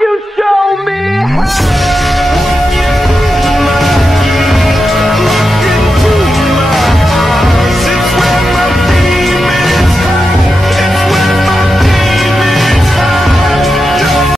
you show